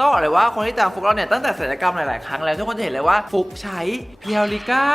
ต้องบอกเลยว่าคนที่ตามฟุกเราเนี่ยตั้งแต่ศัลยกรรมหลาย ๆ ครั้งแล้วทุกคนจะเห็นเลยว่าฟุกใช้เพียวริก้า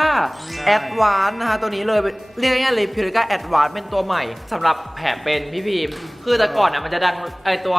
แอดวานนะคะ ตัวนี้เลยเรียกง่ายๆเลยเพียวริก้าแอดวานเป็นตัวใหม่สำหรับแผลเป็นพี่พิมพ์คือแต่ก่อนน่ะมันจะดังไอตัว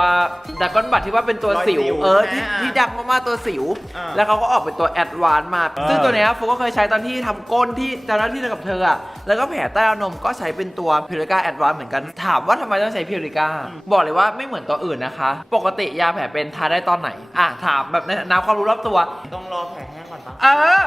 ดักก้อนบัตที่ว่าเป็นตัวสิว รอยสิวเออที่ใช่ไหมที่ดังมากๆตัวสิว อ่าแล้วเขาก็ออกเป็นตัวแอดวานมา เออ ซึ่งตัวเนี้ยฟุกก็เคยใช้ตอนที่ทำก้นที่เจ้าหน้าที่กับเธออะแล้วก็แผลใต้ราวนมก็ใช้เป็นตัวพิริก้าแอดวานเหมือนกันถามว่าทำไมต้องใช้พิริก้าบอกเลยว่าไม่เหมือนตัวอื่นนะคะ ปกติยาแผลเป็นทาได้ตอนไหนอะถามแบบในน้ำความรู้รอบตัว ต้องรอแผลแห้งก่อนปะ เออ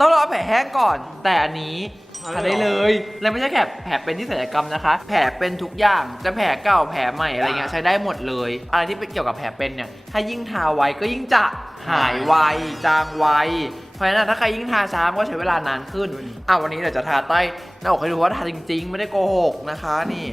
ต้องรอแผลแห้งก่อน แต่อันนี้เอาทาเลยได้เหรอเลย และไม่ใช่แค่แผลเป็นที่ศัลยกรรมนะคะ แผลเป็นทุกอย่าง จะแผลเก่าแผลใหม่อะไรเงี้ยอ่าใช้ได้หมดเลย อะไรที่เป็นเกี่ยวกับแผลเป็นเนี่ย ถ้ายิ่งทาไวก็ยิ่งจะหายไว จางไว เพราะฉะนั้นถ้าใครยิ่งทาช้ามันก็ใช้เวลานานขึ้น อะวันนี้เดี๋ยวจะทาใต้หน้าอกให้ดูว่าทาจริง ๆ ไม่ได้โกหกนะคะนี่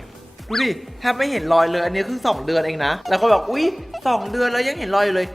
ดูดิแทบไม่เห็นรอยเลย อันนี้คือ 2 เดือนเองนะ แล้วคนบอกอุ้ย2 เดือนแล้วยังเห็นรอยอยู่เลย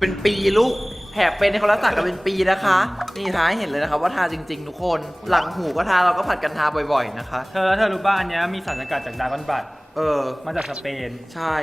เป็นปีลูกแผลเป็นในคนรักษากันเป็นปีนะคะ นี่ทาให้เห็นเลยนะคะว่าทาจริง ๆ ทุกคน หลังหูก็ทาเราก็ผัดกันทาบ่อย ๆ นะคะ เธอแล้วเธอรู้ป่ะอันเนี้ยมีสารสกัดจากดากอนบัตเออ มาจากสเปน ใช่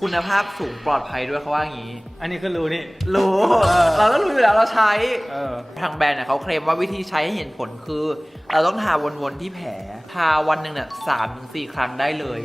คุณภาพสูงปลอดภัยด้วยเขาว่าอย่างนี้ อันนี้คือรู้นี่ รู้เออเราก็รู้ อยู่แล้วเราใช้ เออ ทางแบรนด์เนี่ยเขาเคลมว่าวิธีใช้ให้เห็นผลคือ เราต้องทาวนๆที่แผลทาวันหนึ่งเนี่ยสามถึงสี่ครั้งได้เลย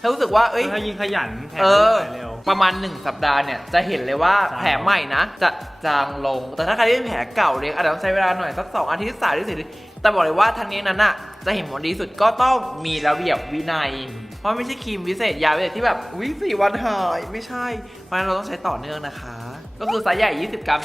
ถ้ารู้สึกว่าเอ้ย ถ้ายิ่งขยันแผลเออหายเร็ว ประมาณ 1 สัปดาห์เนี่ย จะเห็นเลยว่าจางแผลใหม่นะ จะจางลง แต่ถ้าใครที่เป็นแผลเก่าเนี่ยอาจจะต้องใช้เวลาหน่อยสักสองอาทิตย์สามอาทิตย์สี่อาทิตย์แต่บอกเลยว่าทั้งนี้นั้นน่ะจะเห็นผลดีสุดก็ต้องมีระเบียบวินัย เพราะไม่ใช่ครีมวิเศษยาวิเศษที่แบบอุ้ยสี่วันหายไม่ใช่เพราะฉะนั้นเราต้องใช้ต่อเนื่องนะคะ ก็คือไซส์ใหญ่ 20 กรัม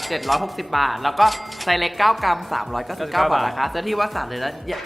760 บาท แล้วก็ไซส์เล็ก 9 กรัม 399 บาทนะคะซื้อที่วัดสารเลยนะอย่า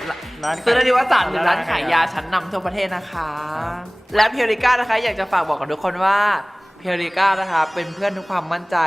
ร้านซื้อได้ที่วัดสารหรือร้านขายยาร้นขชั้นนำทั่วประเทศนะคะครับและเพียริก้านะคะ อยากจะฝากบอกกับทุกคนว่าเพียริก้านะคะ เป็นเพื่อนทุกความมั่นใจ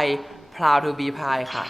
proud to be pie ค่ะ